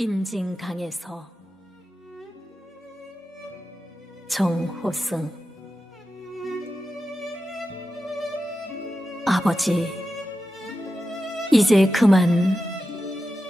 임진강에서 정호승 아버지 이제 그만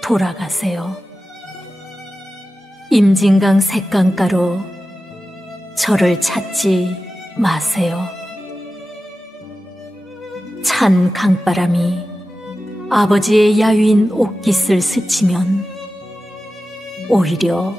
돌아가세요. 임진강 색강가로 저를 찾지 마세요. 찬 강바람이 아버지의 야윈 옷깃을 스치면 오히려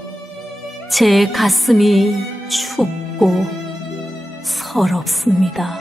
제 가슴이 춥고 서럽습니다.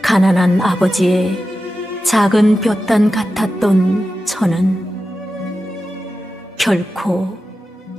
가난한 아버지의 작은 볕단 같았던 저는 결코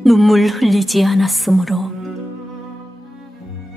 눈물 흘리지 않았으므로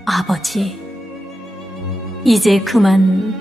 아버지, 이제 그만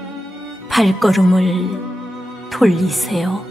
발걸음을 돌리세요.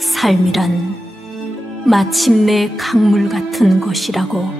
삶이란 마침내 강물 같은 것이라고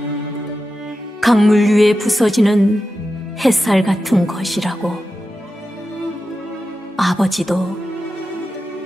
강물 위에 부서지는 햇살 같은 것이라고 아버지도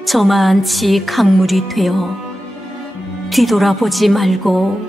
저만치 강물이 되어 뒤돌아보지 말고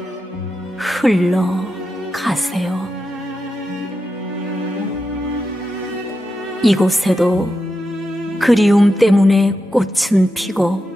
흘러가세요. 이곳에도 그리움 때문에 꽃은 피고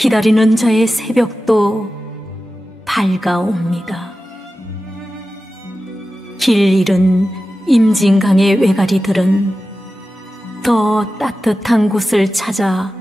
기다리는 자의 새벽도 밝아옵니다. 길 잃은 임진강의 외가리들은 더 따뜻한 곳을 찾아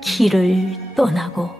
길을 떠나고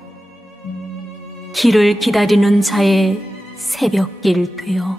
길을 기다리는 자의 새벽길 되어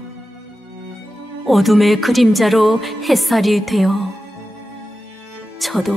어둠의 그림자로 햇살이 되어 저도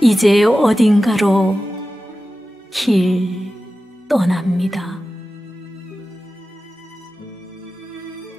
이제 어딘가로 길 떠납니다.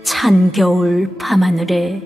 찬 겨울 밤하늘에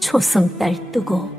초승달 뜨고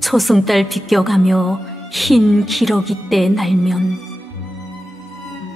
초승달 비껴가며 흰 기러기 때 날면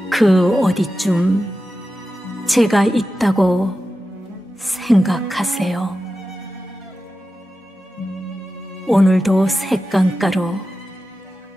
그 어디쯤 제가 있다고 생각하세요. 오늘도 색강가로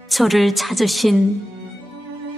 저를 찾으신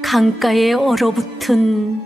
강가에 얼어붙은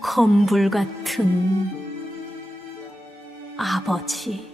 건불 같은 아버지.